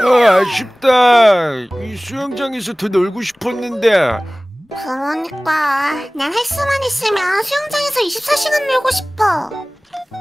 아, 아쉽다. 이 수영장에서 더 놀고 싶었는데. 그러니까 난할 수만 있으면 수영장에서 24시간 놀고 싶어.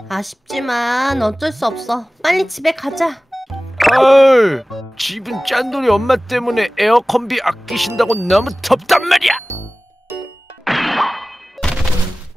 아쉽지만 어쩔 수 없어. 빨리 집에 가자. 아, 집은 짠돌이 엄마 때문에 에어컨비 아끼신다고 너무 덥단 말이야.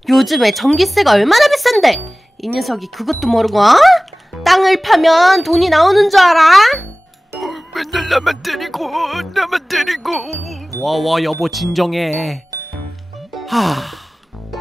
요즘에 전기세가 얼마나 비싼데? 이 녀석이 그것도 모르고 어? 땅을 파면 돈이 나오는 줄 알아? 맨날 나만 때리고 나만 때리고. 와와 여보 진정해 하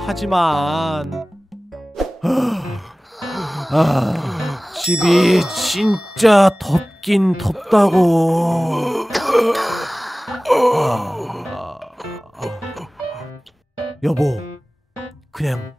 하지만 아, 집이 진짜 덥긴 덥다고 아, 여보 그냥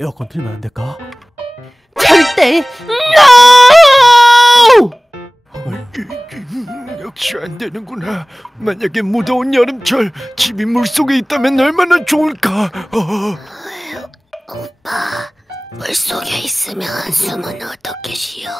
에어컨 틀면 안 될까? 절대 NO! 역시 안 되는구나. 만약에 무더운 여름철 집이 물속에 있다면 얼마나 좋을까. 어. 오빠, 물속에 있으면 숨은 어떻게 쉬어?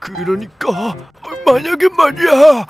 그러니까 만약에 말이야.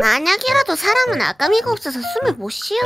만약이라도 사람은 아까미가 없어서 숨을 못 쉬어.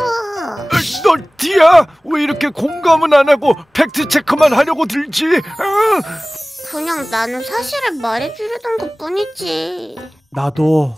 너 디야 왜 이렇게 공감은 안 하고 팩트 체크만 하려고 들지? 어? 그냥 나는 사실을 말해주려던 것 뿐이지. 나도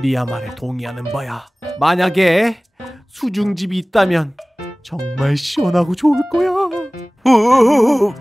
리아 말에 동의하는 바야 만약에 수중집이 있다면 정말 시원하고 좋을 거야 어.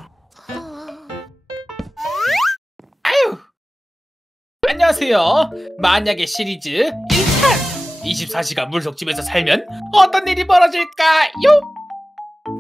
안녕하세요. 만약에 시리즈 1탄 24시간 물속집에서 살면 어떤 일이 벌어질까요?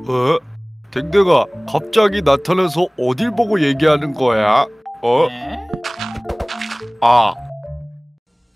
어? 댕댕아 갑자기 나타나서 어딜 보고 얘기하는 거야? 어? 네. 아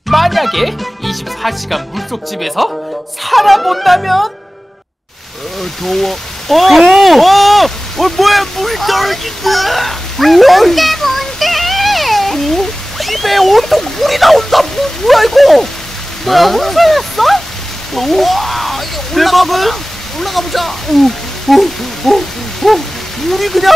만약에 24시간 물속집에서 살아본다면 어, 더워. 어! 어! 어! 뭐야 물이 떨어진다. 뭔데 뭔데? 집에 온통 물이 나온다 뭐, 뭐야 이거 뭐야 홍수였어? 우와 이게 대박은 올라가 보자 오, 오, 오, 오, 물이 그냥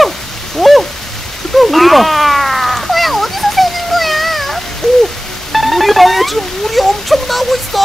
어? 너, 우리 방 뭐야 어디서 새는 거야? 오, 우리 방에 지금 물이 엄청 나오고 있어.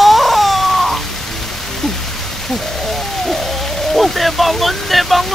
어, 내 방은 내 방은.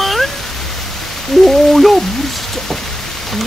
오 야 물이 진짜.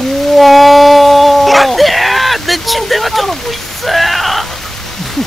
우와. 안 돼! 내 침대가 젖고 있어요.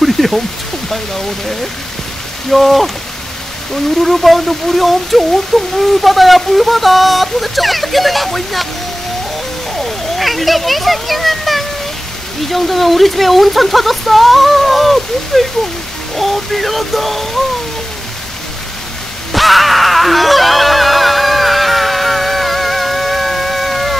물이 엄청 많이 나오네. 야 방도 물이 엄청 온통 물바다야 물바다 도대체 어떻게 돼가고 있냐고 안돼 내 소중한 방이. 이 정도면 우리 집에 온천 터졌어. 뭔데 이거 어 밀려간다. 오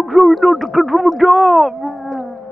무서운데 어떻게 숨을 져?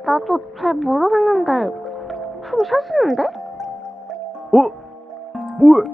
나도 잘 모르겠는데 숨 쉬었는데? 어? 뭐야?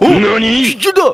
어? 너니? 진짜다.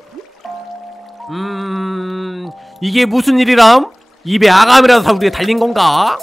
음 이게 무슨 일이람? 입에 아감이라도 다 우리가 달린 건가?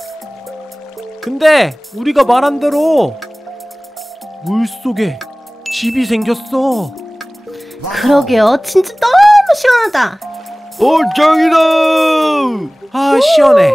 근데 우리가 말한 대로 물속에 집이 생겼어 그러게요. 진짜 너무 시원하다. 어 짱이다. 아 시원해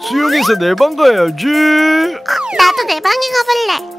수영해서 내 방 가야지. 나도 내 방에 가볼래.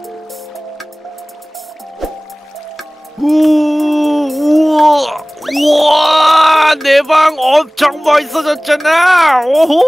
우, 우와, 우와, 내 방 엄청 멋있어졌잖아. 오호,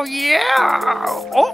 오예. 어?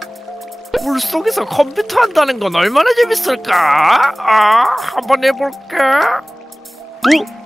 물 속에서 컴퓨터 한다는 건 얼마나 재밌을까? 아, 한번 해볼까? 어?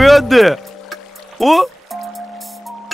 왜 안 돼? 어?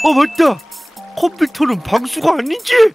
어 맞다. 컴퓨터는 방수가 아니지?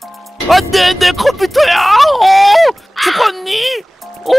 안돼 내 컴퓨터야. 어? 죽었니? 어?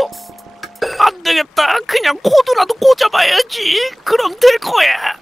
안 되겠다. 그냥 코드라도 꽂아봐야지. 그럼 될 거야.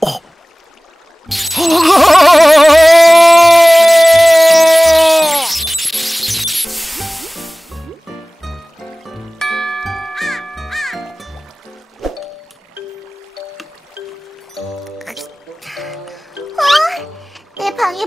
어.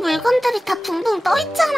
물건들이 다 붕붕 떠 있잖아.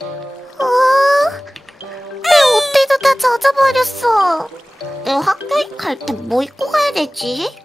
어, 내 옷들도 다 젖어버렸어. 내 학교에 갈 때 뭐 입고 가야 되지?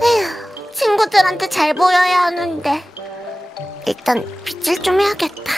에휴, 친구들한테 잘 보여야 하는데. 일단 빗질 좀 해야겠다.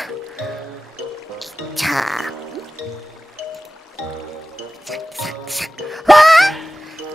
자.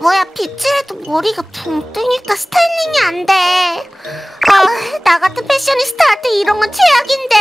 뭐야 빗질해도 머리가 붕 뜨니까 스타일링이 안 돼. 아, 나 같은 패셔니스타한테 이런 건 최악인데.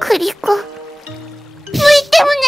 그리고 부위 때문에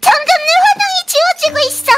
점점 내 화장이 지워지고 있어.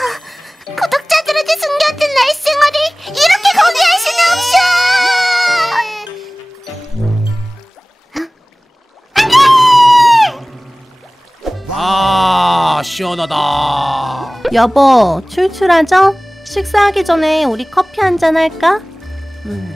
구독자들에게 숨겨둔 나의 생활을 이렇게 공개할 수는 없어. 아 시원하다 여보, 출출하죠? 식사하기 전에 우리 커피 한 잔 할까? 음.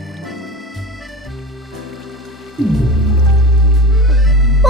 어?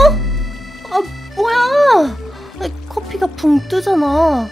아, 뭐야? 아, 커피가 붕 뜨잖아.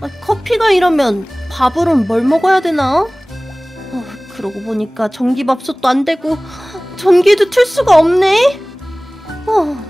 아, 커피가 이러면 밥으로는 뭘 먹어야 되나? 어, 그러고 보니까 전기밥솥도 안 되고 전기도 틀 수가 없네. 어.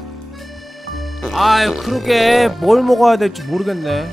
아유 그러게 뭘 먹어야 될지 모르겠네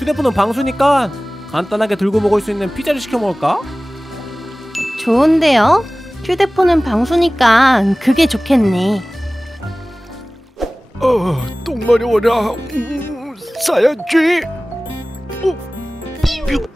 휴대폰은 방수니까 간단하게 들고 먹을 수 있는 피자를 시켜 먹을까? 좋은데요? 휴대폰은 방수니까 그게 좋겠네. 어, 똥 마려워라. 음, 싸야지. 어, 뿅.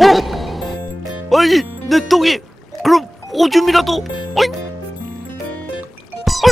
어? 아니, 내 똥이 그럼 오줌이라도. 어이. 어이,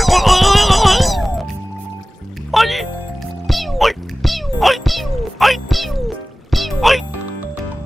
어, 어, 어, 어. 아니, 어이, 어이, 어이, 어이.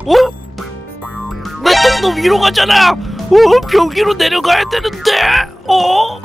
어? 내 똥도 위로 가잖아. 어, 벽위로 내려가야 되는데. 어?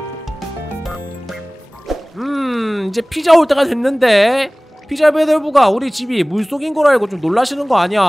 음 이제 피자 올 때가 됐는데 피자 배달부가 우리 집이 물속인 걸 알고 좀 놀라시는 거 아니야?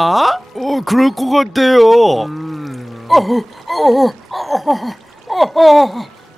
어, 그럴 것 같아요. 음...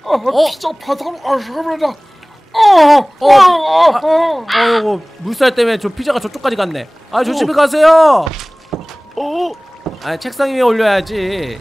어, 피자 바다로 아사르 다. 어, 어, 아, 어이구 물살 때문에 저 피자가 저쪽까지 갔네. 아 조심히 가세요. 어, 아 책상 위에 올려야지.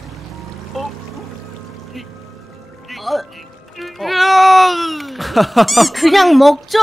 야, 그냥 먹죠?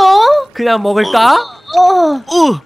그냥 먹을까? 어. 어,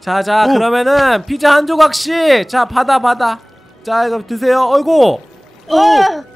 자자 어. 그러면은 피자 한 조각씩. 자 받아 받아. 자 이거 드세요. 어이구. 어.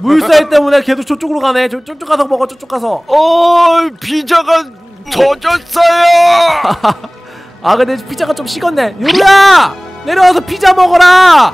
물살 때문에 걔도 저쪽으로 가네 저, 저쪽 가서 먹어 저쪽 가서 어, 피자가 젖었어요. 아 근데 피자가 좀 식었네 유리야 내려와서 피자 먹어라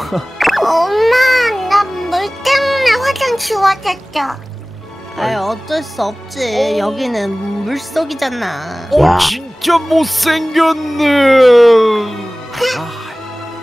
엄마, 나 물 때문에 화장 지워졌어. 아이 어쩔 수 없지. 여기는 물속이잖아. 어, 진짜 못생겼네. 아,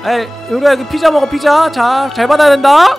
에이 유리야 이거 피자 먹어 피자 자 잘 받아야 된다.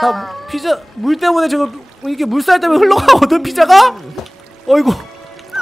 자 피자 물 때문에 저거 이게 물살 때문에 흘러가거든 피자가 어이구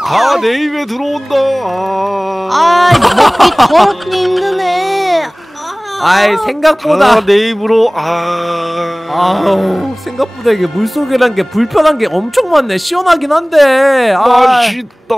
다내 입에 들어온다. 아, 아 먹기 더럽게 힘드네. 아. 아이 생각보다 다내 입으로. 아, 아우 생각보다 이게 물속이란 게 불편한 게 엄청 많네 시원하긴 한데 아, 맛있다.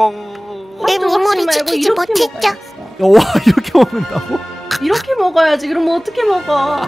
내 뜨겁지 미모를 말고 지키지 이렇게 못했죠. 먹어야겠어. 와 이렇게 먹는다고? 이렇게 먹어야지. 그럼 어떻게 먹어?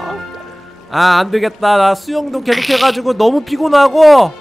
아 안되겠다 나 수영도 계속 해가지고 너무 피곤하고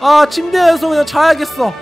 아 침대에서 그냥 자야겠어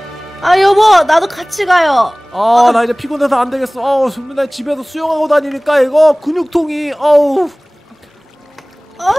아 여보 나도 같이 가요. 아나 이제 피곤해서 안되겠어 어우 맨날 집에서 수영하고 다니니까 이거 근육통이 어우 아.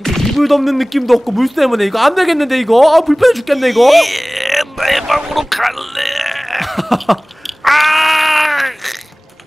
이게 이불 덮는 느낌도 없고 물 때문에 이거 안되겠는데 이거 아 불편해 죽겠네 이거 예, 내 방으로 갈래.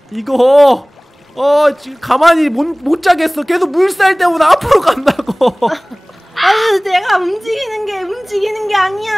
아, 이거 어 지금 가만히 못, 못 자겠어. 계속 물살 때문에 앞으로 간다고. 아유 내가 움직이는 게 움직이는 게 아니야.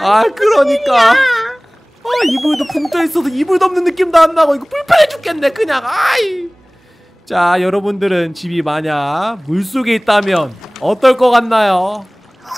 아 그러니까. 아 이불도 붕 떠 있어서 이불 덮는 느낌도 안 나고. 이거 불편해 죽겠네 그냥. 아이. 자 여러분들은 집이 만약 물속에 있다면 어떨 것 같나요? 아,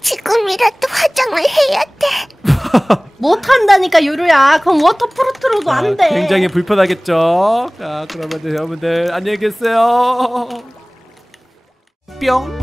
지금이라도 화장을 해야 돼. 못한다니까 유루야. 그럼 waterproof로도 아, 안돼. 굉장히 불편하겠죠? 자 그러면 여러분들 안녕히 계세요. 뿅.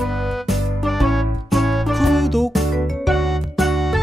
구독.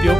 뿅.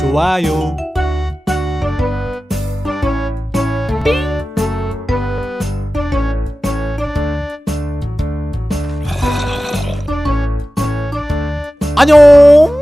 좋아요. 아. 안녕.